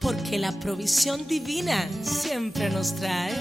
porque la provisión divina siempre nos trae.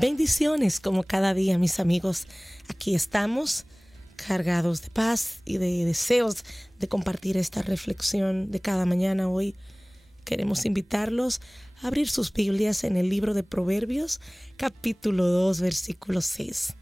Bendiciones como cada día, mis amigos. Aquí estamos cargados de paz y de deseos de compartir esta reflexión de cada mañana hoy. Queremos invitarlos abrir sus Biblias en el libro de Proverbios, capítulo 2, versículo 6.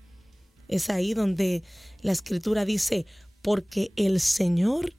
Es ahí donde la escritura dice, porque el Señor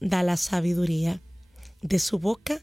da la sabiduría. De su boca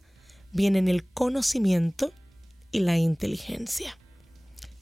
vienen el conocimiento y la inteligencia.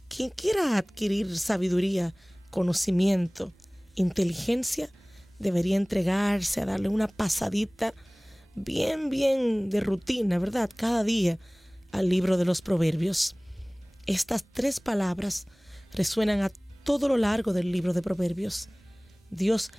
Quien quiera adquirir sabiduría, conocimiento, inteligencia, debería entregarse a darle una pasadita bien, bien de rutina, ¿verdad? Cada día al libro de los proverbios. Estas tres palabras resuenan a todo lo largo del libro de proverbios. Dios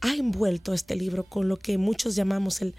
ha envuelto este libro con lo que muchos llamamos el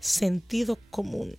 sentido común.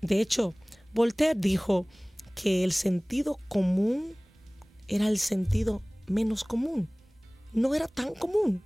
De hecho, Voltaire dijo que el sentido común era el sentido menos común. No era tan común.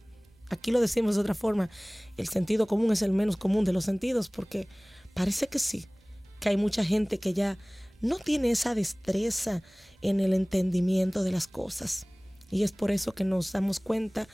Aquí lo decimos de otra forma. El sentido común es el menos común de los sentidos porque parece que sí, que hay mucha gente que ya no tiene esa destreza en el entendimiento de las cosas. Y es por eso que nos damos cuenta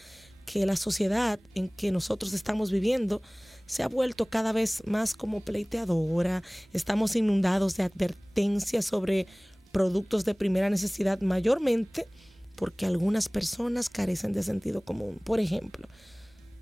que la sociedad en que nosotros estamos viviendo se ha vuelto cada vez más como pleiteadora. Estamos inundados de advertencias sobre productos de primera necesidad mayormente porque algunas personas carecen de sentido común. Por ejemplo,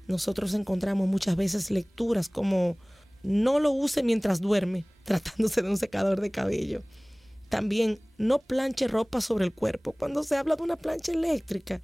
nosotros encontramos muchas veces lecturas como no lo use mientras duerme, tratándose de un secador de cabello. También no planche ropa sobre el cuerpo cuando se habla de una plancha eléctrica.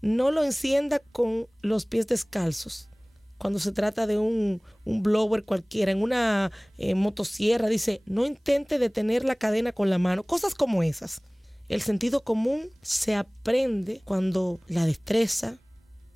No lo encienda con los pies descalzos. Cuando se trata de un, un blower cualquiera, en una eh, motosierra, dice, no intente detener la cadena con la mano. Cosas como esas. El sentido común se aprende cuando la destreza,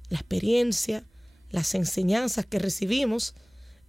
la experiencia, las enseñanzas que recibimos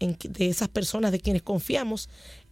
de esas personas de quienes confiamos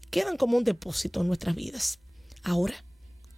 quedan como un depósito en nuestras vidas. Ahora,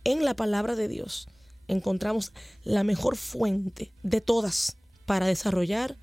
en la palabra de Dios encontramos la mejor fuente de todas para desarrollar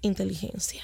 inteligencia,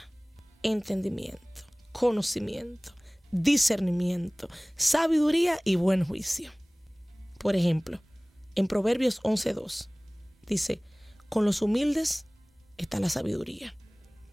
entendimiento, conocimiento, discernimiento, sabiduría y buen juicio. Por ejemplo, en Proverbios 11.2 dice, con los humildes está la sabiduría.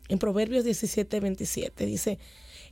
En Proverbios 17.27 dice,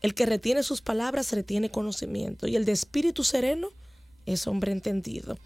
el que retiene sus palabras retiene conocimiento y el de espíritu sereno es hombre entendido.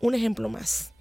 Un ejemplo más,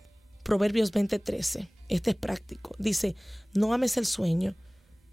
Proverbios 20:13, este es práctico, dice, no ames el sueño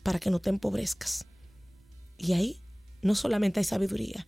para que no te empobrezcas. Y ahí no solamente hay sabiduría,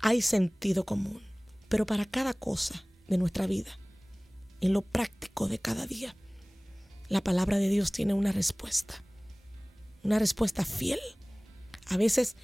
hay sentido común, pero para cada cosa de nuestra vida, en lo práctico de cada día, la palabra de Dios tiene una respuesta, una respuesta fiel. A veces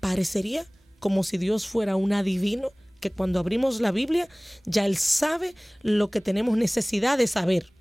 parecería como si Dios fuera un adivino que cuando abrimos la Biblia ya Él sabe lo que tenemos necesidad de saber.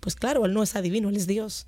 Pues claro, Él no es adivino, Él es Dios.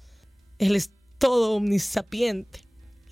Él es todo omnisapiente.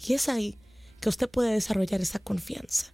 Y es ahí que usted puede desarrollar esa confianza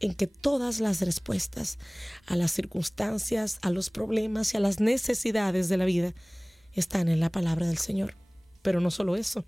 en que todas las respuestas a las circunstancias, a los problemas y a las necesidades de la vida están en la palabra del Señor. Pero no solo eso,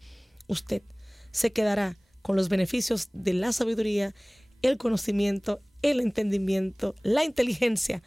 usted se quedará con los beneficios de la sabiduría, el conocimiento, el entendimiento, la inteligencia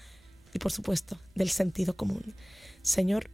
y por supuesto del sentido común. Señor,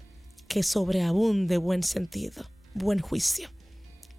que sobreabunde buen sentido, buen juicio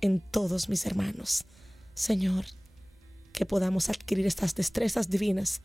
en todos mis hermanos. Señor, que podamos adquirir estas destrezas divinas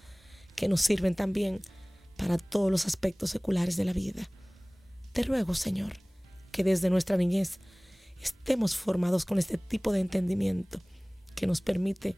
que nos sirven también para todos los aspectos seculares de la vida. Te ruego, Señor, que desde nuestra niñez estemos formados con este tipo de entendimiento que nos permite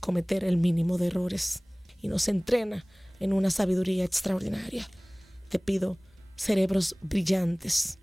cometer el mínimo de errores y nos entrena en una sabiduría extraordinaria. Te pido cerebros brillantes,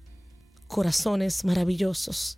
corazones maravillosos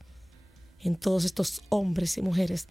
en todos estos hombres y mujeres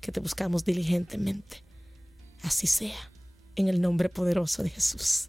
que te buscamos diligentemente. Así sea, en el nombre poderoso de Jesús.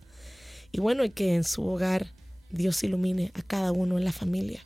Y bueno, y que en su hogar Dios ilumine a cada uno en la familia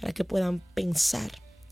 para que puedan pensar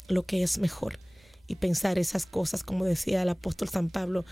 lo que es mejor y pensar esas cosas, como decía el apóstol San Pablo,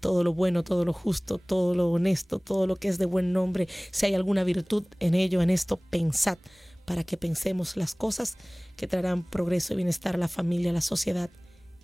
todo lo bueno, todo lo justo, todo lo honesto, todo lo que es de buen nombre, si hay alguna virtud en ello, en esto, pensad para que pensemos las cosas que traerán progreso y bienestar a la familia, a la sociedad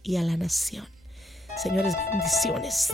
y a la nación. Señores, bendiciones.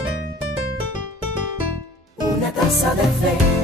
Una taza de fe.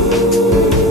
Música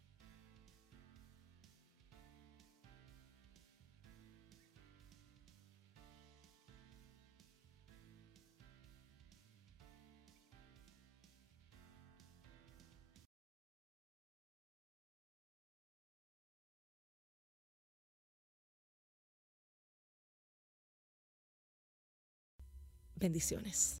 Bendiciones.